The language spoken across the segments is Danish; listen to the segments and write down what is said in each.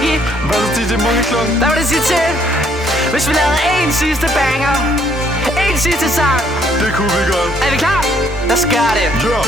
Monkey, Hvad er det, DJ Munkeklung? hvad vil det sige til, hvis vi lavede en sidste banger? En sidste sang. Det kunne vi godt. Er vi klar? Lad os gøre det. Ja.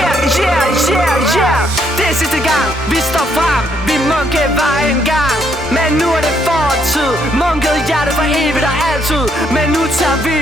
Yeah, yeah, yeah, yeah Det er sidste gang, vi står frem Vi munke var en gang Men nu er det fortid Munket hjerte for evigt og altid Men nu tager vi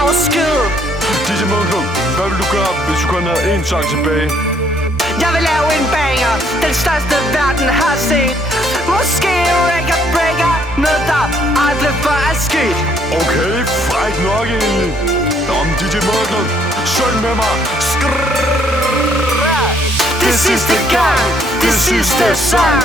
afsked DJ Munkeklung, hvad vil du gøre, hvis du kun havde én sang tilbage? Jeg vil lave en banger. Den største verden har set. Måske record breaker. Noget der aldrig før er sket. Okay, fræk nok egentlig. Nå, men DJ Munkeklung, syng med mig. Skrrr. Det sidste gang. Det sidste sang.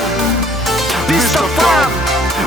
Vi står frem.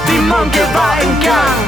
Vi munke var en gang.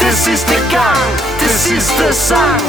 Det sidste gang. Det sidste sang.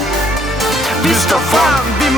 Vi står frem. Vi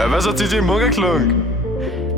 Ja, hvad så DJ Munkeklung?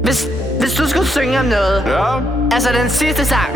hvis, hvis du skulle synge om noget Ja? Altså den sidste sang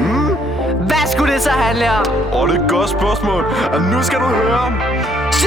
Hvad skulle det så handle om? Åh, det er et godt spørgsmål. Og nu skal du høre.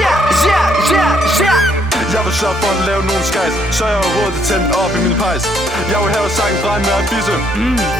Yeah, yeah, yeah, yeah Jeg vil sørge for at lave nogle skejs, så jeg har råd til at tænde op i min pejs. Jeg vil have sangen brænde med at fisse.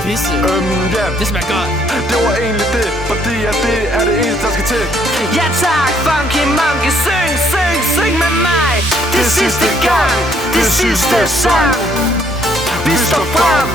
Visse Øhm, ja, Det smager godt det var egentlig det, fordi at det er det eneste, der skal til. Ja tak, Funky Monkey Syng, syng, syng med mig Det sidste gang Det er sidste sang Vi står frem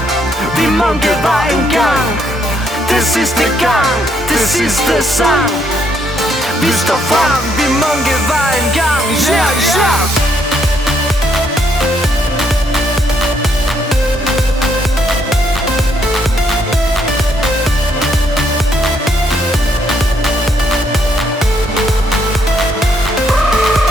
Vi munke var en gang. Det er sidste gang. Det er sidste sang Vi står frem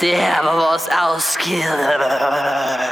Og det her var vores afsked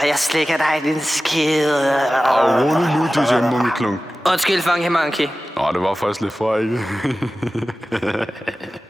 Jeg slikker dig din skid Og rolig nu, DJ Munkeklung. Undskyld, Funky Monkey Nå, det var faktisk lidt for ikke.